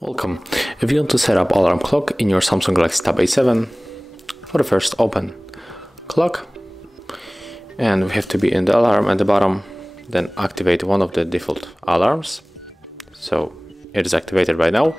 Welcome. If you want to set up alarm clock in your Samsung Galaxy Tab A7, for the first open. Clock. And we have to be in the alarm at the bottom. Then activate one of the default alarms. So it is activated right now.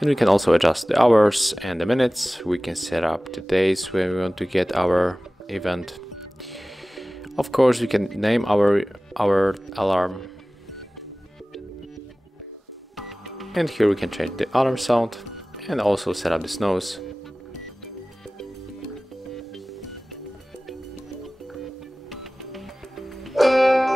And we can also adjust the hours and the minutes. We can set up the days when we want to get our event of course we can name our our alarm. And here we can change the alarm sound and also set up the snooze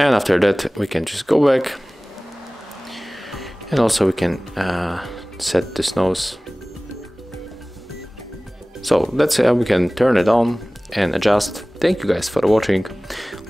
and after that we can just go back. And also we can uh, set the snooze so that's how we can turn it on and adjust. Thank you guys for watching.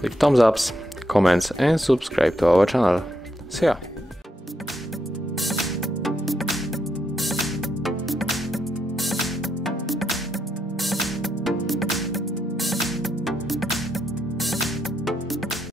Leave thumbs ups comments and subscribe to our channel. See ya